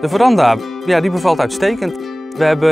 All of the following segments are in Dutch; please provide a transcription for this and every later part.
De veranda, ja, die bevalt uitstekend. We hebben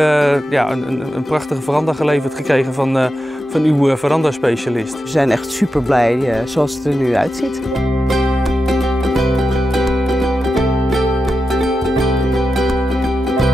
ja, een, een, een prachtige veranda geleverd gekregen van, uh, van uw uh, veranda-specialist. We zijn echt super blij uh, zoals het er nu uitziet.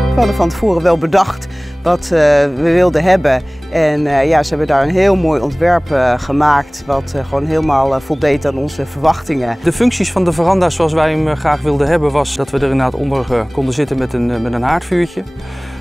We hadden van tevoren wel bedacht wat we wilden hebben. En ja, ze hebben daar een heel mooi ontwerp gemaakt wat gewoon helemaal voldeed aan onze verwachtingen. De functies van de veranda zoals wij hem graag wilden hebben was dat we er inderdaad onder konden zitten met een, met een haardvuurtje.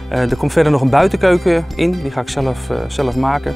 Er komt verder nog een buitenkeuken in, die ga ik zelf, zelf maken.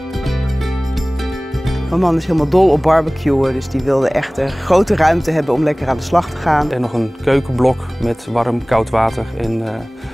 Mijn man is helemaal dol op barbecuen, dus die wilde echt een grote ruimte hebben om lekker aan de slag te gaan. En nog een keukenblok met warm, koud water en,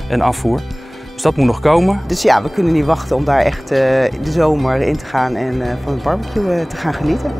en afvoer. Dus dat moet nog komen. Dus ja, we kunnen niet wachten om daar echt de zomer in te gaan en van het barbecue te gaan genieten.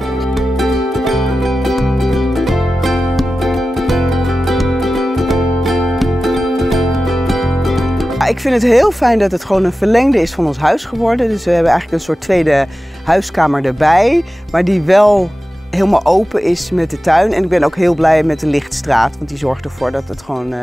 Ik vind het heel fijn dat het gewoon een verlengde is van ons huis geworden. Dus we hebben eigenlijk een soort tweede huiskamer erbij, maar die wel helemaal open is met de tuin. En ik ben ook heel blij met de lichtstraat, want die zorgt ervoor dat het gewoon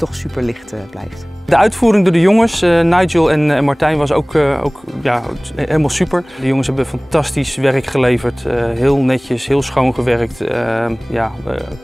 toch super licht uh, blijft. De uitvoering door de jongens, uh, Nigel en, en, Martijn, was ook, ook ja, helemaal super. De jongens hebben fantastisch werk geleverd, heel netjes, heel schoon gewerkt. ja,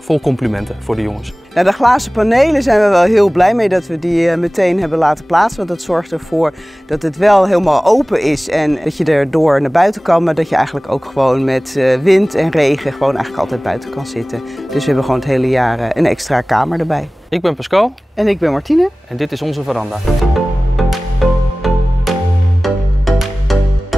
vol complimenten voor de jongens. Nou, de glazen panelen zijn we wel heel blij mee dat we die meteen hebben laten plaatsen. Want dat zorgt ervoor dat het wel helemaal open is en dat je erdoor naar buiten kan. Maar dat je eigenlijk ook gewoon met wind en regen gewoon eigenlijk altijd buiten kan zitten. Dus we hebben gewoon het hele jaar een extra kamer erbij. Ik ben Pascal. En ik ben Martine. En dit is onze veranda.